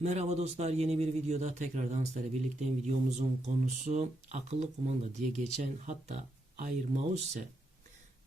Merhaba dostlar yeni bir videoda tekrardan sizlerle birlikteyim. Videomuzun konusu akıllı kumanda diye geçen hatta Air Mouse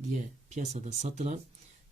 diye piyasada satılan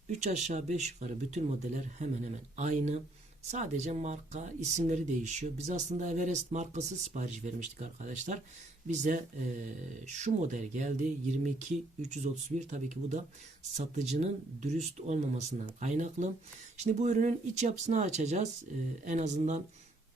3 aşağı 5 yukarı bütün modeller hemen hemen aynı. Sadece marka isimleri değişiyor. Biz aslında Everest markası sipariş vermiştik arkadaşlar. Bize e, şu model geldi 22 331 tabii ki bu da satıcının dürüst olmamasından kaynaklı. Şimdi bu ürünün iç yapısını açacağız. E, en azından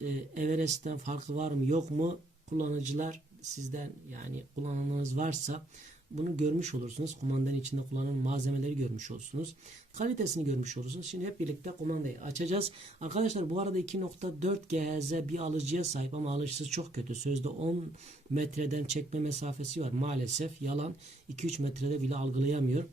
e, Everest'ten farkı var mı yok mu kullanıcılar sizden yani kullananınız varsa bunu görmüş olursunuz. Kumandanın içinde kullanılan malzemeleri görmüş olursunuz. Kalitesini görmüş olursunuz. Şimdi hep birlikte kumandayı açacağız. Arkadaşlar bu arada 2.4 GHz bir alıcıya sahip ama alıcısı çok kötü. Sözde 10 metreden çekme mesafesi var. Maalesef yalan. 2-3 metrede bile algılayamıyor.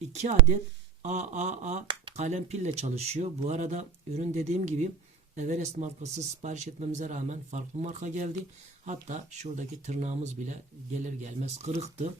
2 adet AAA kalem pille çalışıyor. Bu arada ürün dediğim gibi Everest markası sipariş etmemize rağmen farklı marka geldi. Hatta şuradaki tırnağımız bile gelir gelmez kırıktı.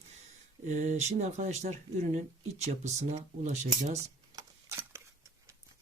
Ee, şimdi arkadaşlar ürünün iç yapısına ulaşacağız.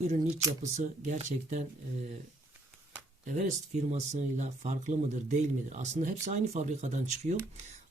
Ürünün iç yapısı gerçekten e, Everest firmasıyla farklı mıdır değil midir? Aslında hepsi aynı fabrikadan çıkıyor.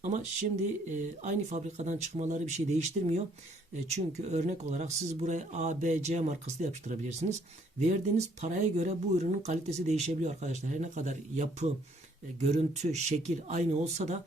Ama şimdi e, aynı fabrikadan çıkmaları bir şey değiştirmiyor. E, çünkü örnek olarak siz buraya A, B, markası da yapıştırabilirsiniz. Verdiğiniz paraya göre bu ürünün kalitesi değişebiliyor arkadaşlar. Her ne kadar yapı, e, görüntü, şekil aynı olsa da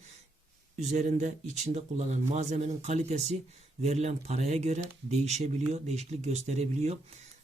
üzerinde içinde kullanılan malzemenin kalitesi verilen paraya göre değişebiliyor, değişiklik gösterebiliyor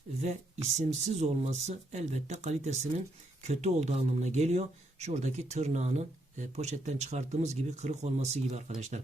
ve isimsiz olması elbette kalitesinin kötü olduğu anlamına geliyor. Şuradaki tırnağının e, poşetten çıkarttığımız gibi kırık olması gibi arkadaşlar.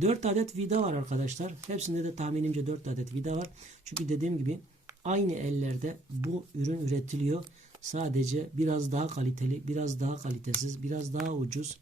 4 adet vida var arkadaşlar. Hepsinde de tahminimce 4 adet vida var. Çünkü dediğim gibi aynı ellerde bu ürün üretiliyor. Sadece biraz daha kaliteli, biraz daha kalitesiz, biraz daha ucuz,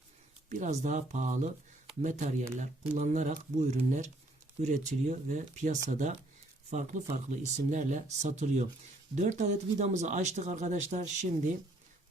biraz daha pahalı materyaller kullanılarak bu ürünler üretiliyor ve piyasada farklı farklı isimlerle satılıyor. 4 adet vidamızı açtık arkadaşlar. Şimdi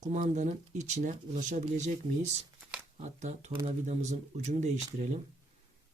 kumandanın içine ulaşabilecek miyiz? Hatta tornavidamızın ucunu değiştirelim.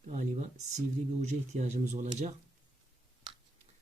Galiba sivri bir uca ihtiyacımız olacak.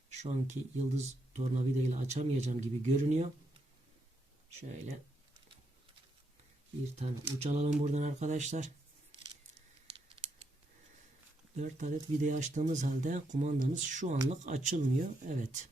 Şu anki yıldız tornavida ile açamayacağım gibi görünüyor. Şöyle bir tane uç alalım buradan arkadaşlar. 4 adet vidayı açtığımız halde kumandamız şu anlık açılmıyor. Evet.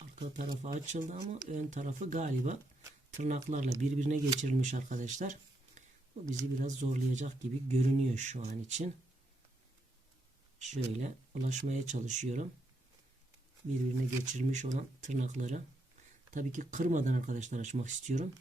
Arka tarafı açıldı ama ön tarafı galiba tırnaklarla birbirine geçirilmiş arkadaşlar. Bu bizi biraz zorlayacak gibi görünüyor şu an için. Şöyle ulaşmaya çalışıyorum. Birbirine geçirilmiş olan tırnakları. Tabii ki kırmadan arkadaşlar açmak istiyorum.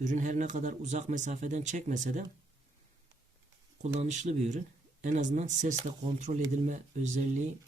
Ürün her ne kadar uzak mesafeden çekmese de kullanışlı bir ürün. En azından sesle kontrol edilme özelliği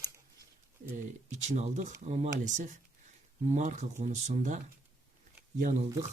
e, için aldık. Ama maalesef marka konusunda yanıldık.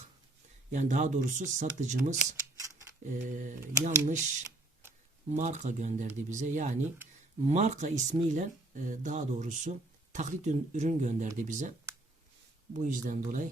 Yani daha doğrusu satıcımız e, yanlış marka gönderdi bize. Yani marka ismiyle e, daha doğrusu taklit ürün gönderdi bize. Bu yüzden dolayı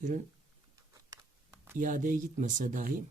ürün iadeye gitmese dahi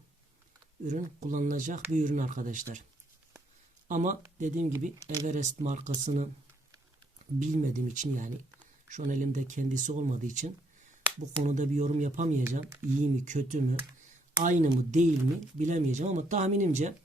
ürün kullanılacak bir ürün arkadaşlar. Ama dediğim gibi Everest markasını bilmediğim için yani şu an elimde kendisi olmadığı için bu konuda bir yorum yapamayacağım. İyi mi kötü mü aynı mı değil mi bilemeyeceğim ama tahminimce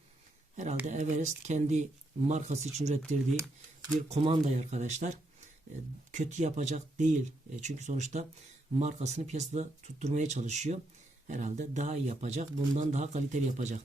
herhalde Everest kendi markası için ürettirdiği bir kumandayı arkadaşlar e, kötü yapacak değil. E, çünkü sonuçta markasını piyasada tutturmaya çalışıyor. Herhalde daha iyi yapacak. Bundan daha kaliteli yapacak.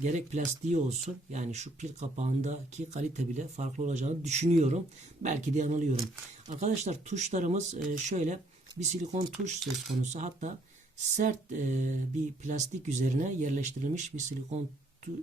Gerek plastiği olsun yani şu pil kapağındaki kalite bile farklı olacağını düşünüyorum. Belki de yanılıyorum. Arkadaşlar tuşlarımız e, şöyle bir silikon tuş söz konusu. Hatta sert bir plastik üzerine yerleştirilmiş bir silikon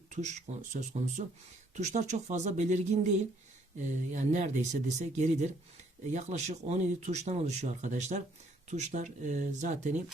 tuş söz konusu. Tuşlar çok fazla belirgin değil. Yani neredeyse dese geridir. E, yaklaşık 17 tuştan oluşuyor arkadaşlar. Tuşlar e, zaten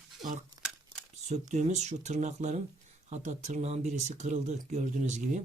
söktüğümüz şu tırnakların hatta tırnağın birisi kırıldı gördüğünüz gibi.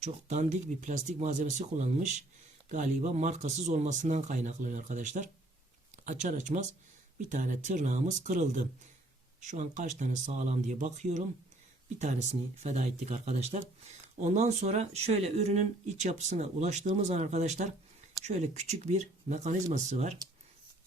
Çok dandik bir plastik malzemesi kullanılmış. Galiba markasız olmasından kaynaklanıyor arkadaşlar. Açar açmaz bir tane tırnağımız kırıldı. Şu an kaç tane sağlam diye bakıyorum. Bir tanesini feda ettik arkadaşlar. Ondan sonra şöyle ürünün iç yapısına ulaştığımız an arkadaşlar Şöyle küçük bir mekanizması var.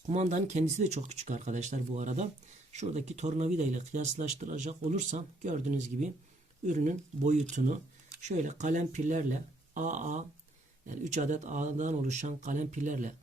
Kumandanın kendisi de çok küçük arkadaşlar bu arada. Şuradaki tornavida ile kıyaslaştıracak olursam gördüğünüz gibi ürünün boyutunu şöyle kalem pillerle AA yani 3 adet A'dan oluşan kalem pillerle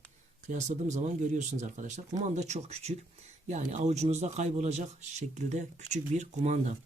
kıyasladığım zaman görüyorsunuz arkadaşlar. Kumanda çok küçük. Yani avucunuzda kaybolacak şekilde küçük bir kumanda.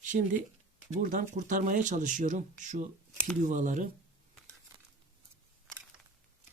Şimdi buradan kurtarmaya çalışıyorum şu pil yuvaları.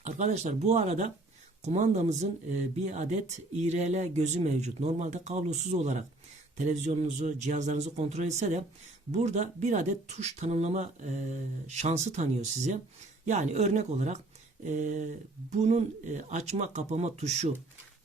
Arkadaşlar bu arada kumandamızın e, bir adet IRL gözü mevcut. Normalde kablosuz olarak televizyonunuzu, cihazlarınızı kontrol etse de burada bir adet tuş tanımlama e, şansı tanıyor size. Yani örnek olarak e, bunun e, açma kapama tuşu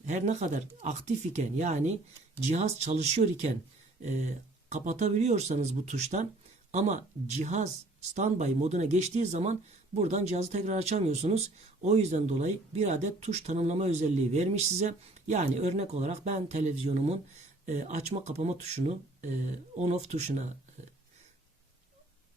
her ne kadar aktif iken yani cihaz çalışıyor iken e, kapatabiliyorsanız bu tuştan ama cihaz standby moduna geçtiği zaman buradan cihazı tekrar açamıyorsunuz. O yüzden dolayı bir adet tuş tanımlama özelliği vermiş size. Yani örnek olarak ben televizyonumun e, açma kapama tuşunu e, on off tuşuna e,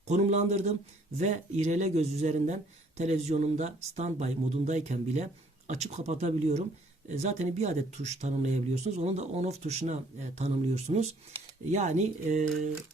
konumlandırdım ve irele göz üzerinden televizyonumda standby modundayken bile açıp kapatabiliyorum. E, zaten bir adet tuş tanımlayabiliyorsunuz. Onu da on off tuşuna e, tanımlıyorsunuz. Yani e,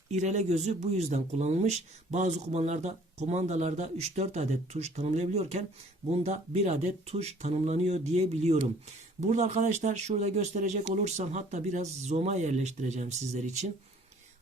irele gözü bu yüzden kullanılmış. Bazı kumandalarda kumandalarda 3-4 adet tuş tanımlayabiliyorken bunda bir adet tuş tanımlanıyor diyebiliyorum. Burada arkadaşlar şurada gösterecek olursam hatta biraz zoma yerleştireceğim sizler için.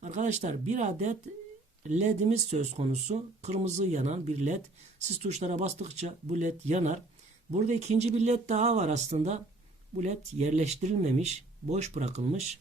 Arkadaşlar bir adet ledimiz söz konusu. Kırmızı yanan bir led. Siz tuşlara bastıkça bu led yanar. Burada ikinci bir led daha var aslında. Bu led yerleştirilmemiş. Boş bırakılmış.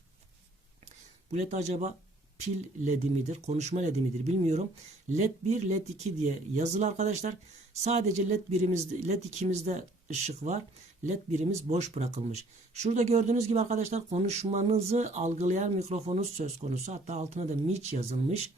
Bu led acaba pil ledi midir, konuşma ledi midir bilmiyorum. led 1, led 2 diye yazılı arkadaşlar. Sadece led birimizde, led 2'mizde ışık var. led birimiz boş bırakılmış. Şurada gördüğünüz gibi arkadaşlar konuşmanızı algılayan mikrofonunuz söz konusu. Hatta altına da mic yazılmış.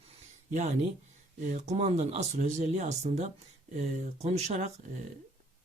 Yani e, kumandanın asıl özelliği aslında e, konuşarak e,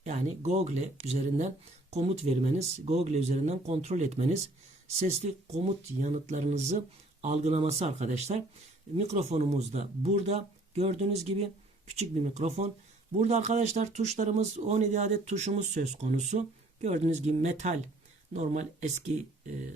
yani Google üzerinden komut vermeniz, Google üzerinden kontrol etmeniz, sesli komut yanıtlarınızı algılaması arkadaşlar. Mikrofonumuz da burada gördüğünüz gibi küçük bir mikrofon. Burada arkadaşlar tuşlarımız 17 adet tuşumuz söz konusu. Gördüğünüz gibi metal normal eski e,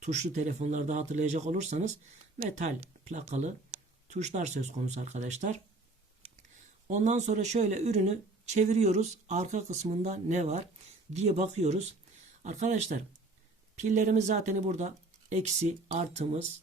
tuşlu telefonlarda hatırlayacak olursanız metal plakalı tuşlar söz konusu arkadaşlar. Ondan sonra şöyle ürünü çeviriyoruz. Arka kısmında ne var diye bakıyoruz. Arkadaşlar pillerimiz zaten burada eksi artımız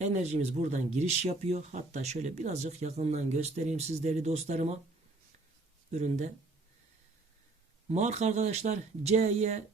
enerjimiz buradan giriş yapıyor. Hatta şöyle birazcık yakından göstereyim sizleri dostlarıma. Üründe. Marka arkadaşlar CYW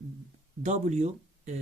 e,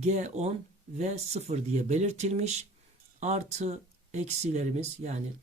G10 ve 0 diye belirtilmiş. Artı eksilerimiz yani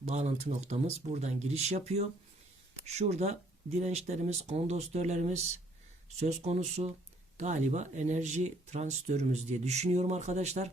bağlantı noktamız buradan giriş yapıyor. Şurada dirençlerimiz, kondansatörlerimiz söz konusu. Galiba enerji transistörümüz diye düşünüyorum arkadaşlar.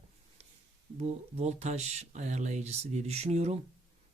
Bu voltaj ayarlayıcısı diye düşünüyorum.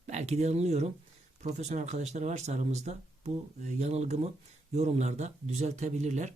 Belki de yanılıyorum. Profesyonel arkadaşlar varsa aramızda bu e, yanılgımı yorumlarda düzeltebilirler.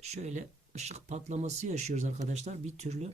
Şöyle ışık patlaması yaşıyoruz arkadaşlar. Bir türlü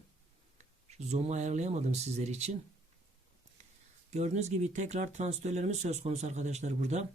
zoom'u ayarlayamadım sizler için. Gördüğünüz gibi tekrar transistörlerimiz söz konusu arkadaşlar burada.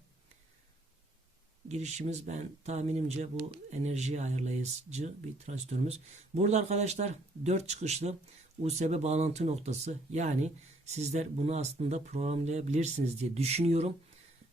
Girişimiz ben tahminimce bu enerji ayarlayıcı bir transistörümüz. Burada arkadaşlar 4 çıkışlı USB bağlantı noktası. Yani sizler bunu aslında programlayabilirsiniz diye düşünüyorum.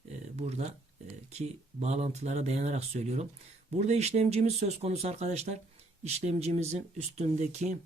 Ee, burada e, ki bağlantılara dayanarak söylüyorum. Burada işlemcimiz söz konusu arkadaşlar. İşlemcimizin üstündeki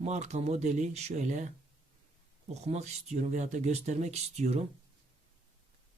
marka modeli şöyle okumak istiyorum veya da göstermek istiyorum.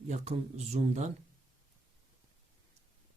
Yakın zoom'dan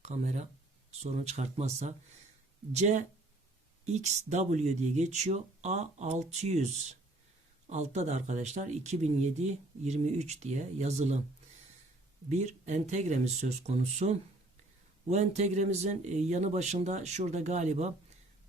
kamera sorun çıkartmazsa C XW diye geçiyor. A600 altta da arkadaşlar 2007 23 diye yazılı bir entegremiz söz konusu. Bu entegremizin e, yanı başında şurada galiba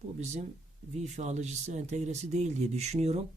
bu bizim Wi-Fi alıcısı entegresi değil diye düşünüyorum.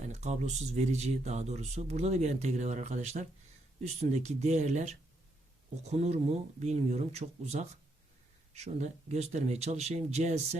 Yani kablosuz verici daha doğrusu. Burada da bir entegre var arkadaşlar. Üstündeki değerler okunur mu bilmiyorum. Çok uzak. Şunu da göstermeye çalışayım. CS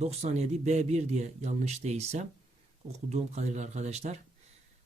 97 B1 diye yanlış değilsem okuduğum kadarıyla arkadaşlar.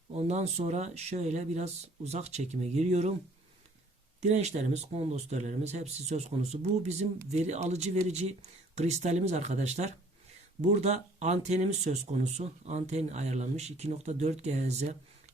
Ondan sonra şöyle biraz uzak çekime giriyorum. Dirençlerimiz, kondensatörlerimiz hepsi söz konusu. Bu bizim veri alıcı verici kristalimiz arkadaşlar. Burada antenimiz söz konusu. Anten ayarlanmış. 2.4 GHz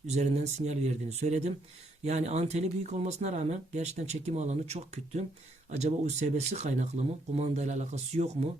üzerinden sinyal verdiğini söyledim. Yani anteni büyük olmasına rağmen gerçekten çekim alanı çok kötü. Acaba USB'si kaynaklı mı? Kumandayla alakası yok mu?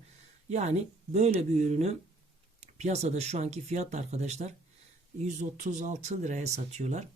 Yani böyle bir ürünü piyasada şu anki fiyat arkadaşlar 136 liraya satıyorlar.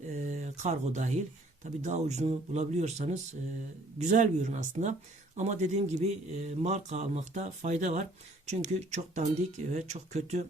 Ee, kargo dahil. Tabi daha ucunu bulabiliyorsanız e, güzel bir ürün aslında. Ama dediğim gibi e, marka almakta fayda var. Çünkü çok dandik ve çok kötü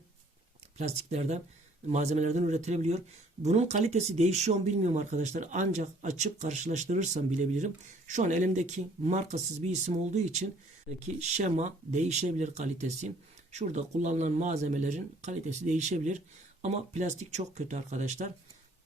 plastiklerden malzemelerden üretilebiliyor. Bunun kalitesi değişiyor mu bilmiyorum arkadaşlar. Ancak açıp karşılaştırırsam bilebilirim. Şu an elimdeki markasız bir isim olduğu için ki şema değişebilir kalitesi. Şurada kullanılan malzemelerin kalitesi değişebilir. Ama plastik çok kötü arkadaşlar.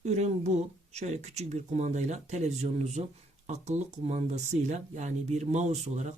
Ürün bu. Şöyle küçük bir kumandayla televizyonunuzu akıllı kumandasıyla yani bir mouse olarak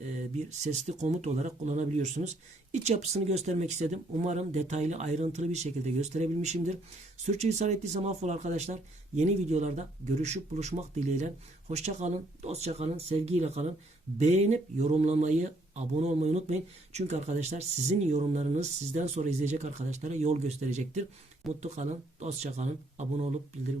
e, bir sesli komut olarak kullanabiliyorsunuz. İç yapısını göstermek istedim. Umarım detaylı ayrıntılı bir şekilde gösterebilmişimdir. Sürçülisan ettiysem affola arkadaşlar. Yeni videolarda görüşüp buluşmak dileğiyle. Hoşça kalın, dostça kalın, sevgiyle kalın. Beğenip yorumlamayı, abone olmayı unutmayın. Çünkü arkadaşlar sizin yorumlarınız sizden sonra izleyecek arkadaşlara yol gösterecektir. Mutlu kalın, dostça kalın, abone olup bildiri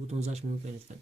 butonunuzu açmayı unutmayın lütfen.